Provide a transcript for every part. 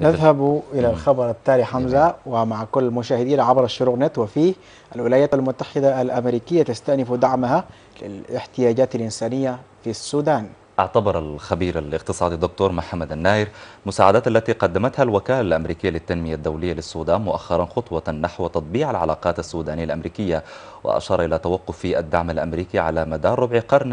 نذهب إلى الخبر التالي حمزة ومع كل المشاهدين عبر الشروق نت وفيه الولايات المتحدة الأمريكية تستأنف دعمها للاحتياجات الإنسانية في السودان. أعتبر الخبير الاقتصادي الدكتور محمد الناير مساعدات التي قدمتها الوكالة الأمريكية للتنمية الدولية للسودان مؤخرا خطوة نحو تطبيع العلاقات السودانية الأمريكية وأشار إلى توقف الدعم الأمريكي على مدار ربع قرن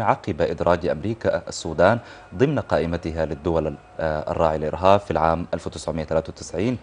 عقب إدراج أمريكا السودان ضمن قائمتها للدول الراعي الإرهاب في العام 1993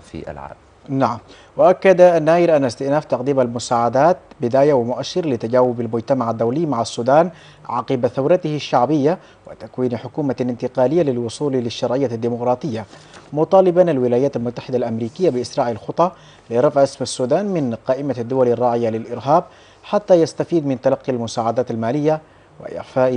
في العالم. نعم. وأكد الناير أن استئناف تقديم المساعدات بداية ومؤشر لتجاوب المجتمع الدولي مع السودان عقب ثورته الشعبية وتكوين حكومة انتقالية للوصول للشرعية الديمقراطية مطالبا الولايات المتحدة الأمريكية بإسراع الخطى لرفع اسم السودان من قائمة الدول الراعية للإرهاب حتى يستفيد من تلقي المساعدات المالية وإعفاء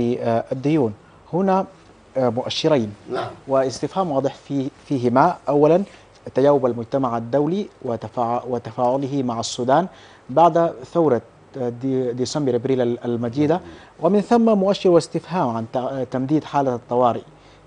الديون. هنا مؤشرين. نعم. واستفهام واضح فيه فيهما. أولا تجاوب المجتمع الدولي وتفاعله مع السودان بعد ثورة ديسمبر إبريل المجيدة. ومن ثم مؤشر واستفهام عن تمديد حالة الطوارئ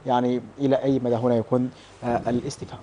يعني إلى أي مدى هنا يكون الاستفهام؟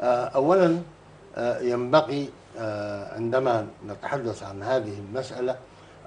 اولا ينبغي عندما نتحدث عن هذه المسألة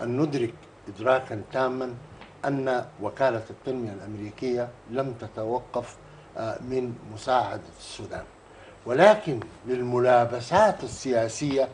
أن ندرك ادراكا تاما أن وكالة التنمية الأمريكية لم تتوقف من مساعدة السودان. ولكن للملابسات السياسية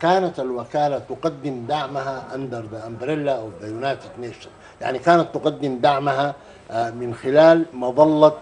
كانت الوكالة تقدم دعمها under the umbrella of the United Nations. يعني كانت تقدم دعمها من خلال مظلة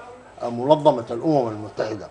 منظمة الأمم المتحدة.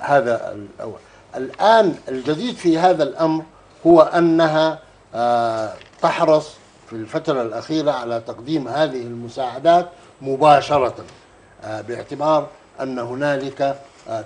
هذا الأول. الآن الجديد في هذا الأمر هو أنها تحرص في الفترة الأخيرة على تقديم هذه المساعدات مباشرة باعتبار أن هنالك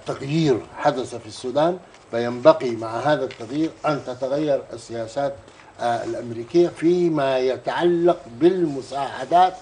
تغيير حدث في السودان فينبغي مع هذا التغيير أن تتغير السياسات الأمريكية فيما يتعلق بالمساعدات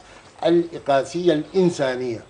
الإقاسية الإنسانية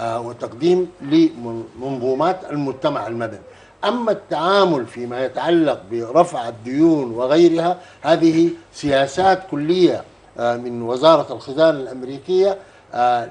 وتقديم لمنظومات المجتمع المدني. أما التعامل فيما يتعلق برفع الديون وغيرها هذه سياسات كلية من وزارة الخزانة الأمريكية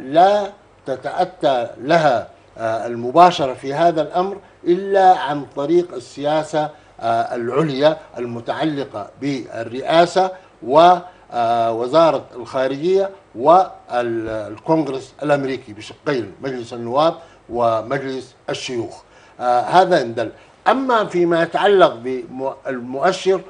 لا تتأتى لها المباشرة في هذا الأمر إلا عن طريق السياسة العليا المتعلقة بالرئاسة ووزارة الخارجية والكونغرس الأمريكي بشقين مجلس النواب ومجلس الشيوخ. هذا يندل. أما فيما يتعلق بالمؤشر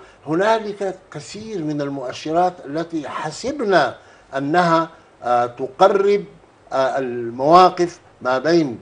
هنالك كثير من المؤشرات التي حسبنا أنها تقرب المواقف ما بين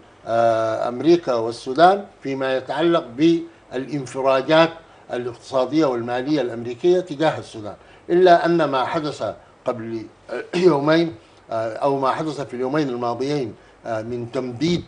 أمريكا والسودان فيما يتعلق بالانفراجات الاقتصادية والمالية الأمريكية تجاه السودان. إلا أن ما حدث قبل يومين أو ما حدث في اليومين الماضيين من تمديد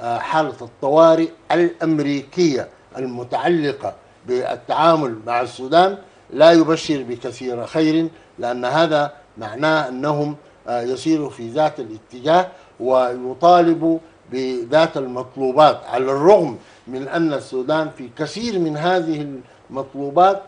حالة الطوارئ الأمريكية المتعلقة بالتعامل مع السودان لا يبشر بكثير خير لأن هذا معناه أنهم يسيروا في ذات الاتجاه ويطالبوا بذات المطلوبات على الرغم من أن السودان في كثير من هذه المطلوبات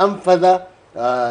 أنفذ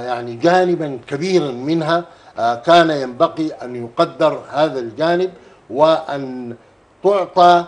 يعني جانبا كبيرا منها كان ينبغي أن يقدر هذا الجانب وأن تعطى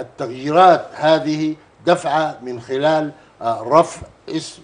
التغييرات هذه دفعة من خلال رفع اسم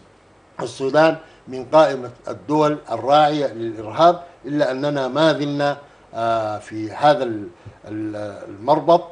السودان من قائمة الدول الراعية للإرهاب إلا أننا ما زلنا في هذا المربط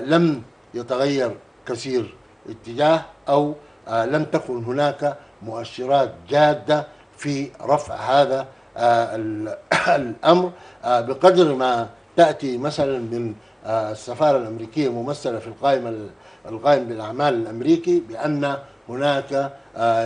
لم يتغير كثير اتجاه أو لم تكن هناك مؤشرات جادة في رفع هذا الأمر. بقدر ما تأتي مثلا من السفارة الأمريكية ممثلة في القائمة القائم بالأعمال الأمريكي بأن هناك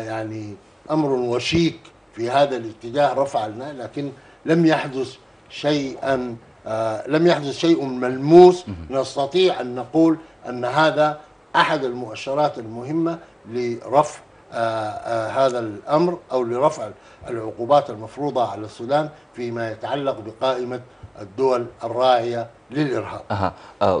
يعني أمر وشيك في هذا الاتجاه رفع لكن لم يحدث شيئا آه لم يحدث شيء ملموس. نستطيع أن نقول أن هذا أحد المؤشرات المهمة لرفع آه آه هذا الأمر أو لرفع العقوبات المفروضة على السودان فيما يتعلق بقائمة الدول الراعية للإرهاب. أها. آه،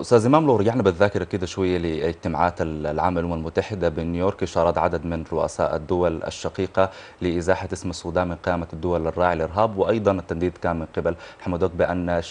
أستاذ إمام لو رجعنا بالذاكرة كده شوية لاجتماعات العام الأمم المتحدة بنيويورك شارد عدد من رؤساء الدول الشقيقة لإزاحة اسم السودان من قائمة الدول الراعية للإرهاب وأيضا التنديد كان من قبل حمدوك بأن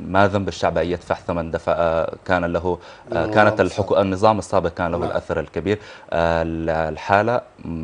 ما ذنب الشعب أن يدفع ثمن دفع آه، كان له آه، كانت الحكو النظام السابق كان له نعم. الأثر الكبير. الحالة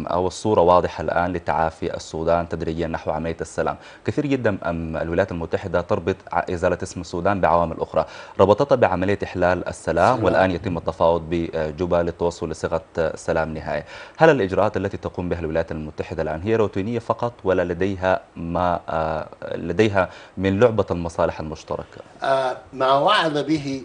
أو الصورة واضحة الآن لتعافي السودان تدريجيا نحو عملية السلام. كثير جدا الولايات المتحدة تربط إزالة اسم السودان بعوامل الأخرى ربطتها بعملية إحلال السلام سلام. والآن يتم التفاوض بجوبا للتوصل لصيغة سلام نهائي. هل الإجراءات التي تقوم بها الولايات المتحدة الآن هي روتينية فقط ولا لديها ما آه، لديها من لعبة المصالح المشتركة؟ آه، ما وعد به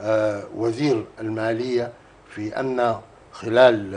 آه، وزير المالية في أن خلال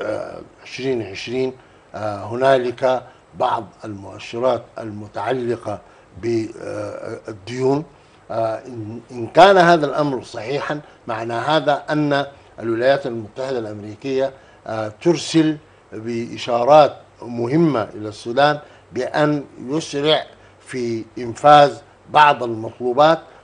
2020 هنالك بعض المؤشرات المتعلقة بالديون. آه، إن كان هذا الأمر صحيحا معنى هذا أن الولايات المتحدة الأمريكية آه، ترسل بإشارات مهمة إلى السودان بأن يسرع في إنفاذ بعض المطلوبات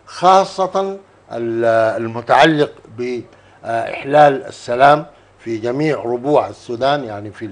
خاصة المتعلق بإحلال السلام في جميع ربوع السودان يعني في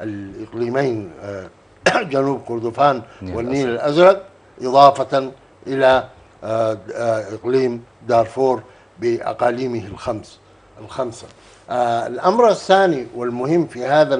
الإقليمين آه، جنوب كردفان والنيل الأزرق إضافة إلى آه، آه، إقليم دارفور بأقاليمه الخمس الخمسة. آه، الأمر الثاني والمهم في هذا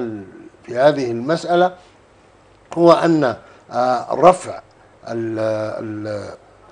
في هذه المسألة هو أن رفع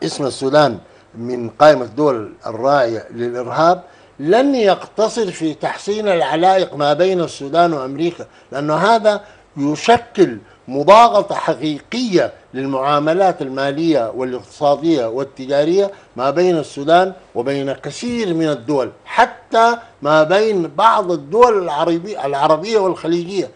اسم السودان من قائمة الدول الراعية للإرهاب لن يقتصر في تحسين العلائق ما بين السودان وأمريكا لأن هذا يشكل مضاغطة حقيقية للمعاملات المالية والاقتصادية والتجارية ما بين السودان وبين كثير من الدول حتى ما بين بعض الدول العربية, العربية والخليجية.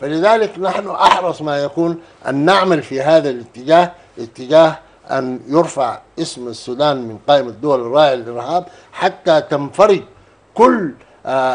فلذلك نحن أحرص ما يكون أن نعمل في هذا الاتجاه اتجاه أن يرفع اسم السودان من قائمة الدول الراعية للإرهاب حتى تنفرد كل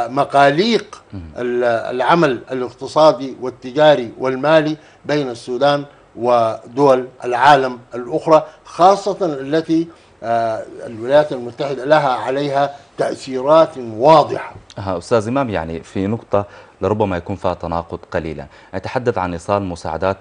مقاليق العمل الاقتصادي والتجاري والمالي بين السودان ودول العالم الأخرى خاصة التي آه، الولايات المتحدة لها عليها تأثيرات واضحة. أستاذ إمام يعني في نقطة لربما يكون فيها تناقض قليلا. نتحدث عن إيصال مساعدات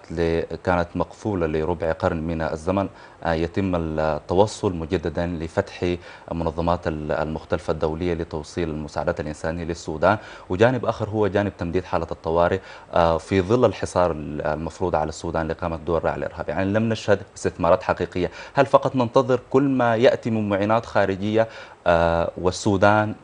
كانت مقفولة لربع قرن من الزمن آه، يتم التوصل مجددا لفتح منظمات المختلفة الدولية لتوصيل المساعدات الإنسانية للسودان. وجانب آخر هو جانب تمديد حالة الطوارئ آه، في ظل الحصار المفروض على السودان لإقامة دور راعي الإرهاب يعني لم نشهد استثمارات حقيقية. هل فقط ننتظر كل ما يأتي من معينات خارجية آه، والسودان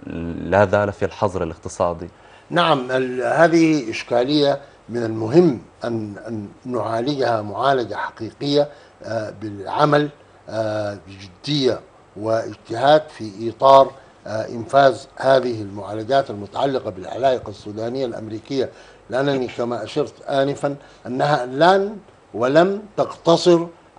لا زال في الحظر الاقتصادي؟ نعم هذه إشكالية من المهم أن, أن نعالجها معالجة حقيقية آه، بالعمل آه، بجدية واجتهاد في إطار آه، إنفاذ هذه المعالجات المتعلقة بالعلائق السودانية الأمريكية. لأنني كما أشرت آنفا أنها لن ولم تقتصر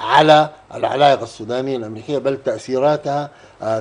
على العلائق السودانية الأمريكية بل تأثيراتها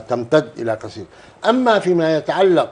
تمتد إلى كثير أما فيما يتعلق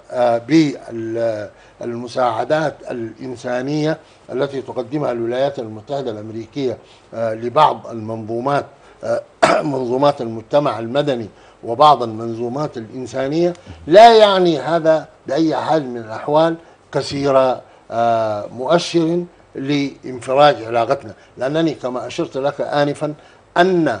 بالمساعدات الإنسانية التي تقدمها الولايات المتحدة الأمريكية آه، لبعض المنظومات آه، منظومات المجتمع المدني وبعض المنظومات الإنسانية لا يعني هذا بأي حال من الأحوال كثير آه، مؤشر لانفراج علاقتنا. لأنني كما أشرت لك آنفا أن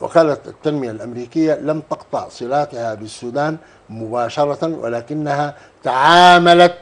وكالة التنمية الأمريكية لم تقطع صلاتها بالسودان مباشرة ولكنها تعاملت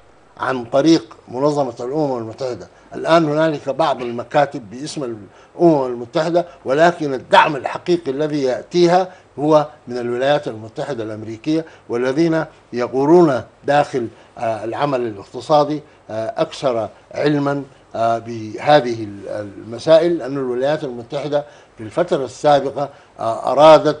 عن طريق منظمة الأمم المتحدة. الآن هنالك بعض المكاتب باسم الأمم المتحدة ولكن الدعم الحقيقي الذي يأتيها هو من الولايات المتحدة الأمريكية والذين يقولون داخل آه، العمل الاقتصادي آه، أكثر علما آه، بهذه المسائل. أن الولايات المتحدة في الفترة السابقة أرادت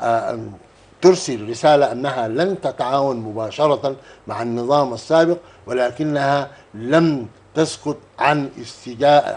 أن ترسل رسالة أنها لن تتعاون مباشرة مع النظام السابق ولكنها لم تسكت عن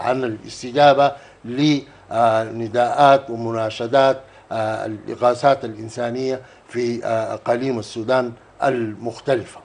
عن الاستجابة لنداءات ومناشدات آه، الإغاثات الإنسانية في آه، أقاليم السودان المختلفة.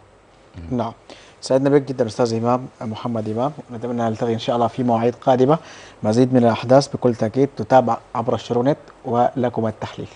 نعم. سعدنا بك جدا أستاذ إمام محمد إمام. نتمنى نلتقي إن شاء الله في مواعيد قادمة. مزيد من الأحداث بكل تأكيد تتابع عبر الشرونت ولكم التحليل.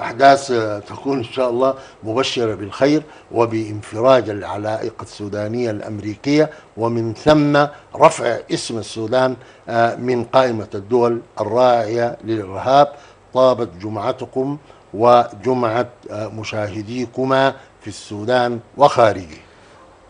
أحداث تكون إن شاء الله مبشرة بالخير وبانفراج العلائق السودانية الأمريكية ومن ثم رفع اسم السودان آه، من قائمة الدول الراعية للإرهاب. طابت جمعتكم وجمعة آه، مشاهديكما في السودان وخارجه.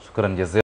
شكرا جزيلا.